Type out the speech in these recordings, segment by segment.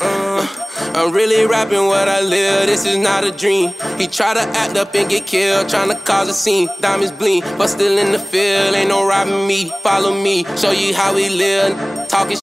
Uh, I'm really rapping what I live, this is not a dream. He try to act up and get killed, trying to cause a scene. Diamonds bleed, but still in the field, ain't no robbing me. Follow me, show you how we live. Talking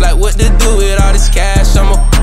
like what to do with all this cash, I'm a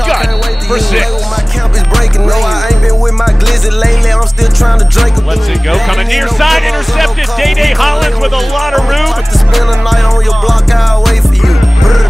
right up the gut for six. My camp is breaking. No, I ain't been with my glizzy lately. I'm still trying to drink. Lets it go, coming near side, intercepted. Day-Day Hollins with a lot of room. To spend a night on your block, I'll wait for you.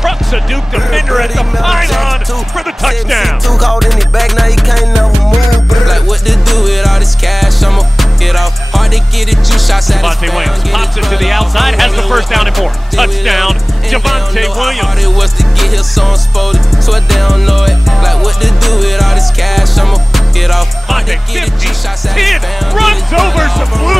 Trucks a Duke defender at the pylon for the touchdown. Two caught in the back, now you can't never move. Like what to do with all this cash? I'ma it off. Hard to get it, two shots at his Javonte found. Williams Get pops it to the outside, has the first down and more. rolling with my Touchdown, then we loaded. And they Javonte don't know how Williams.